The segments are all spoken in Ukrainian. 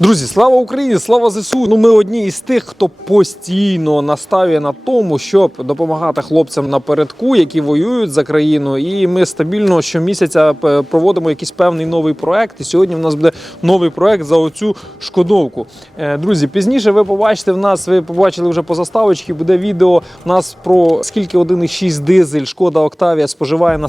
Друзі, слава Україні, слава ЗСУ. Ну ми одні із тих, хто постійно наставує на тому, щоб допомагати хлопцям напередку, які воюють за країну. І ми стабільно щомісяця е, проводимо якийсь певний новий проект. І сьогодні в нас буде новий проект за оцю шкодовку. Е, Друзі, пізніше ви побачите в нас. Ви побачили вже по заставочці. Буде відео у нас про скільки 1,6 дизель шкода Октавія споживає на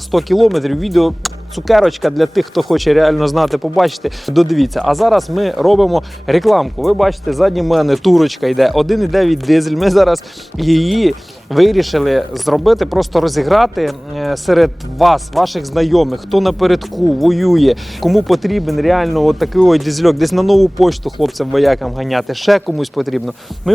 100 кілометрів. Відео цукерочка для тих, хто хоче реально знати, побачити. Додивіться. А зараз ми робимо рекламку. Ви бачите, задні мене турочка йде 1,9 дизель. Ми зараз її вирішили зробити, просто розіграти е, серед вас, ваших знайомих, хто напередку воює, кому потрібен реально от такий ось дизельок, десь на нову почту хлопцям воякам ганяти, ще комусь потрібно. Ми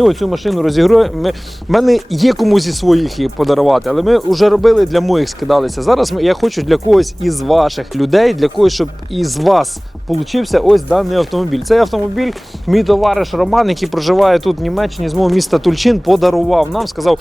оцю машину розігруємо. Ми, в мене є комусь із своїх її подарувати, але ми вже робили для моїх скидалися. Зараз я хочу для когось із ваших людей, для когось, щоб із вас получився ось даний автомобіль. Цей автомобіль мій товариш Роман, який проживає тут в Німеччині, з мого міста Тульчин, подарував нам, сказав,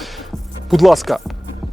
будь ласка.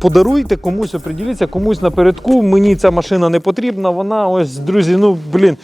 Подаруйте комусь, оприділіться, комусь напередку. Мені ця машина не потрібна. Вона ось, друзі, ну блін.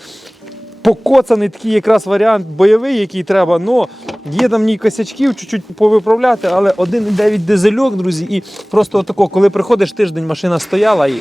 Покоцаний такий якраз варіант бойовий, який треба. Ну, є там ні косячків, чуть-чуть повиправляти, але 1,9 дизельок, друзі, і просто отако, коли приходиш тиждень, машина стояла і.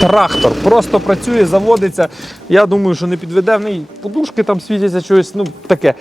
Трактор просто працює, заводиться. Я думаю, що не підведе в неї подушки там світяться щось, ну таке.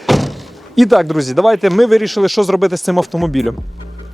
І так, друзі, давайте ми вирішили, що зробити з цим автомобілем.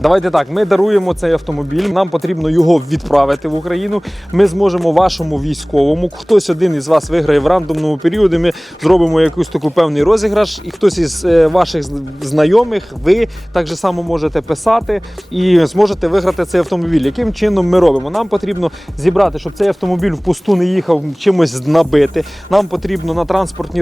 Давайте так, ми даруємо цей автомобіль. Нам потрібно його відправити в Україну. Ми зможемо вашому військовому. Хтось один із вас виграє в рандомному періоді. Ми зробимо якусь таку певний розіграш, і хтось із е, ваших знайомих, ви так же само можете писати і зможете виграти цей автомобіль. Яким чином ми робимо? Нам потрібно зібрати, щоб цей автомобіль в пусту не їхав чимось набити. Нам потрібно на транспортні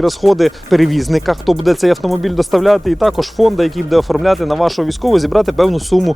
розходи перевізника, хто буде цей автомобіль доставляти, і також фонда, який буде оформляти на вашого військового, зібрати певну суму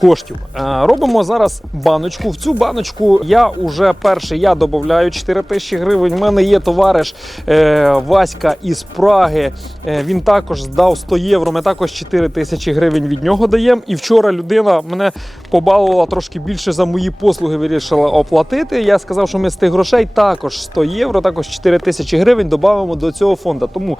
коштів. Е, Робимо зараз баночку. В цю баночку я уже перший я додаю 4 тисячі гривень. У мене є товариш е, Васька із Праги. Е, він також здав 100 євро. Ми також 4 тисячі гривень від нього даємо. І вчора людина мене побалувала трошки більше за мої послуги. Вирішила оплатити. Я сказав, що ми з тих грошей також 100 євро, також 4 тисячі гривень додамо до цього фонду. Тому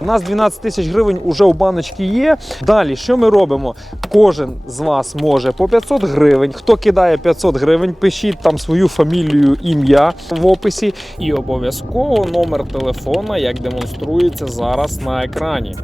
у нас 12 тисяч гривень уже у баночці є. Далі, що ми робимо? Кожен з вас може по 500 гривень. Хто кидає 500 гривень, пишіть там свою фамілію, ім'я в описі. І обов'язково номер телефона, як демонструється зараз на екрані.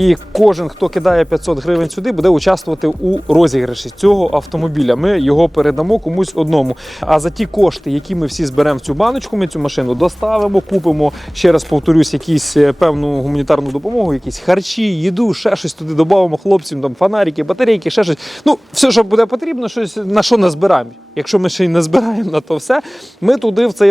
І кожен, хто кидає 500 гривень сюди, буде участвувати у розіграші цього автомобіля. Ми його передамо комусь одному. А за ті кошти, які ми всі зберемо в цю баночку, ми цю машину доставимо, купимо ще раз повторюсь, якісь е, певну гуманітарну допомогу, якісь харчі, їду, ще щось туди додамо хлопцям, там фонарики, батарейки, ще щось. Ну, все, що буде потрібно, щось на що назбираємо. Якщо ми ще й не збираємо на то все, ми туди в цей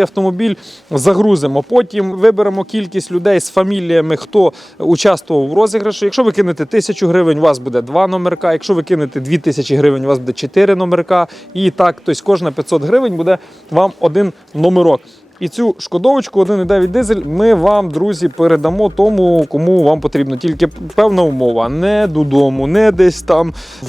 автомобіль загрузимо. Потім виберемо кількість людей з фаміліями, хто участвував в розіграші. Якщо ви кинете тисячу гривень, у вас буде два номерка. Якщо ви кинете дві тисячі гривень, у вас буде чотири номерка. І так, тобто кожна 500 гривень буде вам один номерок. І цю шкодовочку 1,9 дизель ми вам, друзі, передамо тому, кому вам потрібно. Тільки певна умова, не додому, не десь там в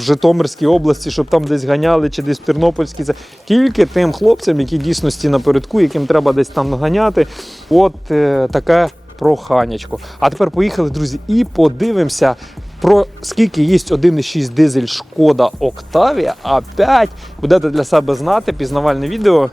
Житомирській області, щоб там десь ганяли, чи десь в Тернопільській. Це тільки тим хлопцям, які дійсності напередку, яким треба десь там ганяти. От е, таке проханячко. А тепер поїхали, друзі, і подивимося. Про скільки є 1,6 дизель шкода Октавія, а 5 будете для себе знати пізнавальне відео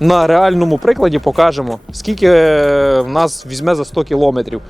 на реальному прикладі покажемо, скільки е, в нас візьме за 100 кілометрів.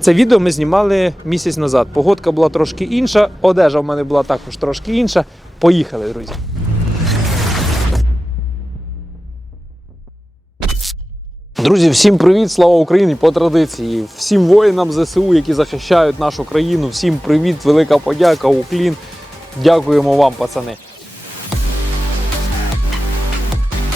Це відео ми знімали місяць назад. Погодка була трошки інша, одежа в мене була також трошки інша. Поїхали, друзі. Друзі, всім привіт! Слава Україні! По традиції, всім воїнам ЗСУ, які захищають нашу країну. Всім привіт, велика подяка, уклін. Дякуємо вам, пацани.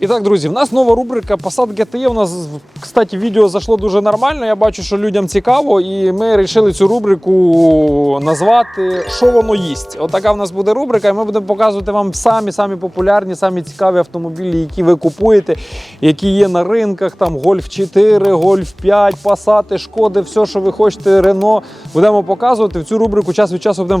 І так, друзі, в нас нова рубрика Passat GTE. У нас, кстати, відео зайшло дуже нормально. Я бачу, що людям цікаво, і ми вирішили цю рубрику назвати Що воно їсть. Отака в нас буде рубрика, і ми будемо показувати вам самі самі популярні, самі цікаві автомобілі, які ви купуєте, які є на ринках. Там Golf 4, Golf 5, Passat, Шкоди, все, що ви хочете, Рено. Будемо показувати в цю рубрику час від часу будемо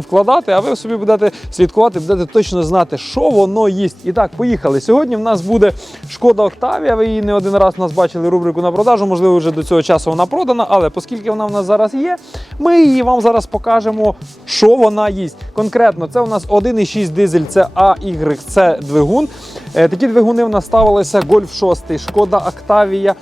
вкладати, а ви собі будете слідкувати, будете точно знати, що воно їсть. І так, поїхали. Сьогодні в нас буде Шкода Октавія. Ви її не один раз у нас бачили рубрику на продажу. Можливо, вже до цього часу вона продана, але оскільки вона в нас зараз є, ми її вам зараз покажемо, що вона їсть. Конкретно, це у нас 1,6 дизель, це AYC двигун. Е, Такі двигуни в нас ставилися Golf 6, Шкода Октавія,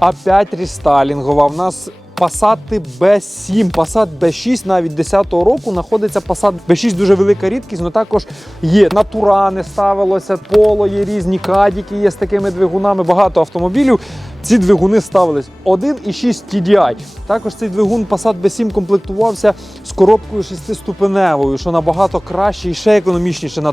А5 рестайлінгова. В нас Passat B7, Passat B6 навіть 10-го року знаходиться Passat B6 дуже велика рідкість, але також є натурани ставилося, поло є різні кадіки є з такими двигунами, багато автомобілів. Ці двигуни ставились 1,6 TDI. Також цей двигун Passat B7 комплектувався з коробкою шестиступеневою, що набагато краще і ще економічніше на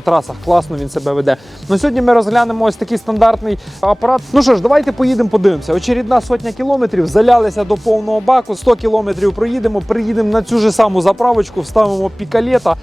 трасах. Класно він себе веде. Ну сьогодні ми розглянемо ось такий стандартний апарат. Ну що ж, давайте поїдемо, подивимося. Очередна сотня кілометрів, залялися до повного баку, 100 кілометрів проїдемо, приїдемо на цю ж саму заправочку, вставимо пікалета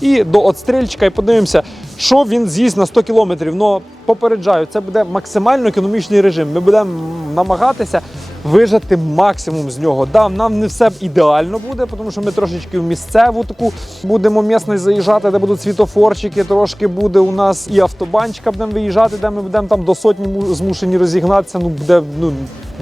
і до отстрільчика і подивимося, що він з'їсть на 100 кілометрів. Ну, попереджаю, це буде максимально економічний режим. Ми будемо намагатися вижати максимум з нього. Да, нам не все ідеально буде, тому що ми трошечки в місцеву таку будемо місний заїжджати, де будуть світофорчики, трошки буде у нас і автобанчика будемо виїжджати, де ми будемо там до сотні змушені розігнатися. Ну, буде ну,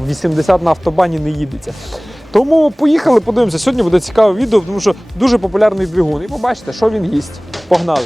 80 на автобані не їдеться. Тому поїхали, подивимося. Сьогодні буде цікаве відео, тому що дуже популярний двигун. І побачите, що він їсть. Погнали!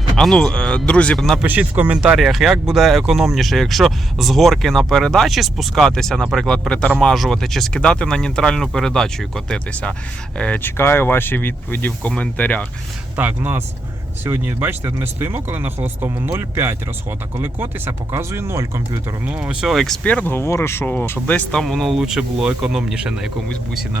Ну, е, друзі, напишіть в коментарях, як буде економніше, якщо з горки на передачі спускатися, наприклад, притормажувати, чи скидати на нейтральну передачу і котитися. Е, Чекаю ваші відповіді в коментарях. Так, в нас. Сьогодні, бачите, ми стоїмо, коли на холостому 0,5 розход, а коли котися, показує 0 комп'ютеру. Ну, ось експерт говорить, що, що десь там воно лучше було економніше на якомусь бусі на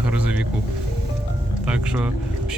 грузовіку. Так що,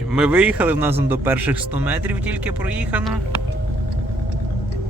ми виїхали, в нас до перших 100 метрів тільки проїхано.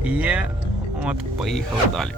Є. От, поїхали далі.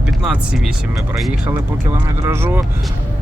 «15,8» ми проїхали по кілометражу.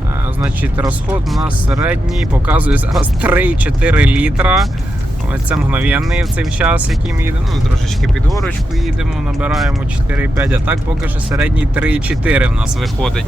Е, Значить, розход у нас середній показує зараз 3-4 літра. Ось Це мгновенний в цей час, який ми їдемо. Ну, трошечки під горочку їдемо, набираємо 4,5, а так поки що середній 3,4 в нас виходить.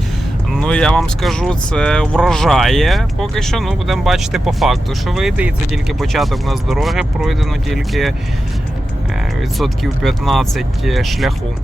Ну я вам скажу, це вражає поки що. Ну, будемо бачити по факту, що вийде. І це тільки початок у нас дороги, пройдено тільки е, відсотків 15 шляху.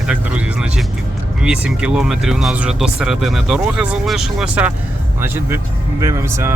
І так, друзі, значить, 8 кілометрів у нас вже до середини дороги залишилося. Значить, ди- дивимося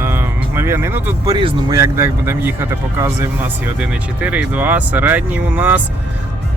мгновенний. Ну тут по-різному, як де будемо їхати, показує. У нас і 1,4, і 2, середній у нас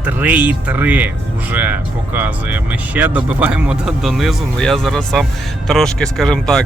3,3 вже показує. Ми ще добиваємо до, донизу. Ну я зараз сам трошки, скажімо так,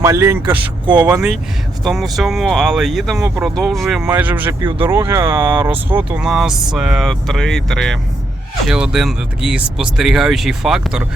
маленько шокований в тому всьому, але їдемо, продовжуємо майже вже півдороги, а розход у нас е, 3,3. Ще один такий спостерігаючий фактор.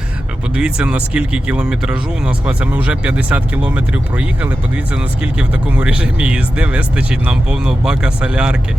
Подивіться, наскільки кілометражу у нас хватить. Ми вже 50 кілометрів проїхали. Подивіться, наскільки в такому режимі їзди вистачить нам повного бака солярки.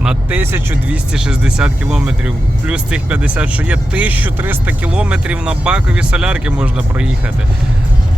На 1260 кілометрів, плюс цих 50, що є 1300 кілометрів на бакові солярки можна проїхати.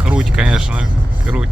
Круть, звісно, круть.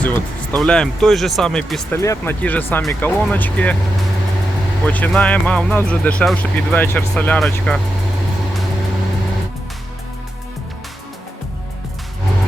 Друзі, от вставляємо той же самий пістолет на ті ж самі колоночки. Починаємо, а у нас вже дешевше під вечір солярочка.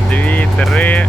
Дві, три.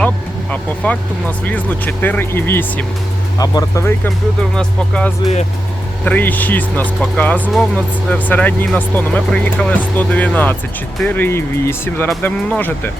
Оп! А по факту в нас влізло 4,8. А бортовий комп'ютер у нас показує 3,6 нас показував середній на 100. Ну ми приїхали 112, 4,8. Зараз будемо множити.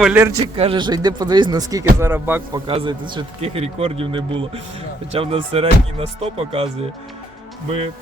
Валерчик каже, що йди подивись, наскільки зараз бак показує. Тут ще таких рекордів не було. Хоча в нас середній на 100 показує. Ми,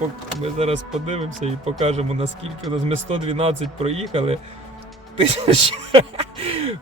ми зараз подивимося і покажемо наскільки у нас ми 112 проїхали. Тисяч.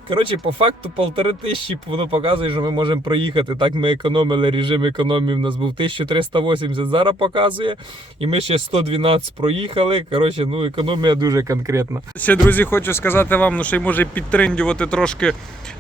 Коротше, по факту полтори тисячі воно показує, що ми можемо проїхати. Так ми економили, режим економії у нас був 1380, зараз показує. І ми ще 112 проїхали. Коротше, ну економія дуже конкретна. Ще, друзі, хочу сказати вам, ну ще й може підтрендювати трошки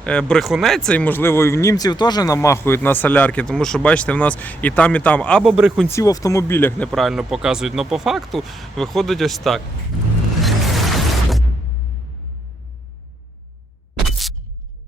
е, брехунець, і можливо і в німців теж намахують на солярки, тому що бачите, в нас і там, і там або брехунці в автомобілях неправильно показують. але по факту виходить ось так.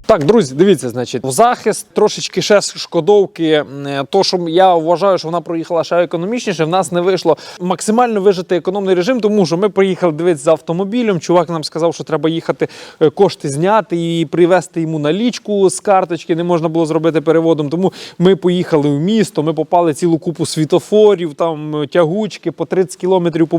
Так, друзі, дивіться, значить, в захист трошечки ще шкодовки. То, що я вважаю, що вона проїхала ще економічніше, в нас не вийшло максимально вижити економний режим, тому що ми приїхали дивитися за автомобілем. Чувак нам сказав, що треба їхати е, кошти зняти і привезти йому налічку з карточки. Не можна було зробити переводом. Тому ми поїхали в місто. Ми попали цілу купу світофорів, там е, тягучки по 30 кілометрів по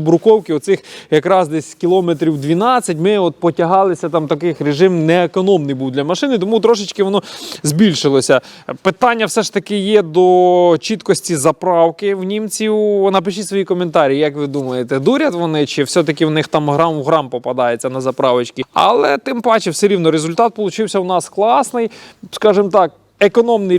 бруковці. Оцих якраз десь кілометрів 12. Ми от потягалися. Там таких режим неекономний був для машини, тому трошечки воно збільшилося. Питання все ж таки є до чіткості заправки в німців. Напишіть свої коментарі, як ви думаєте, дурять вони чи все-таки в них там грам в грам попадається на заправочки. Але тим паче, все рівно результат получився у нас класний. Скажімо так. Економний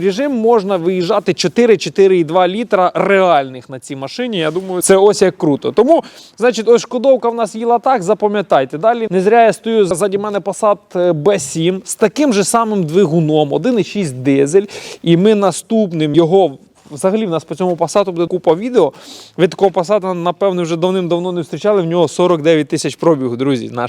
режим можна виїжджати 4-4,2 літра реальних на цій машині. Я думаю, це ось як круто. Тому, значить, ось шкодовка в нас їла так. Запам'ятайте. Далі не зря я стою ззаді мене Passat B7 з таким же самим двигуном, 1,6 дизель. І ми наступним його. Взагалі, в нас по цьому Passat буде купа відео. Ви такого Passat, напевно, вже давним-давно не зустрічали. В нього 49 тисяч пробігу, друзі, на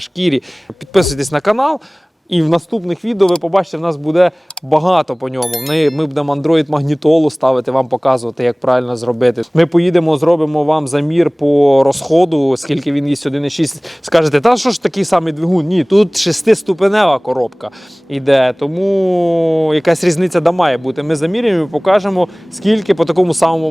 шкірі. Підписуйтесь на канал. І в наступних відео ви побачите, в нас буде багато по ньому. Ми, будемо Android магнітолу ставити, вам показувати, як правильно зробити. Ми поїдемо, зробимо вам замір по розходу, скільки він їсть 1,6. Скажете, та що ж такий самий двигун? Ні, тут шестиступенева коробка йде, тому якась різниця да має бути. Ми заміряємо і покажемо, скільки по такому самому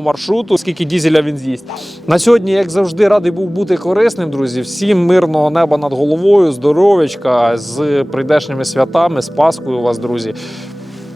маршруту, скільки дізеля він з'їсть. На сьогодні, як завжди, радий був бути корисним, друзі. Всім мирного неба над головою, здоров'ячка з прийдешніми святами, з Паскою у вас, друзі.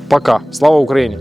Пока. Слава Україні!